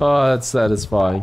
Oh, that's satisfying.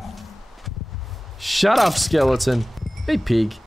Shut up, skeleton. Hey, pig.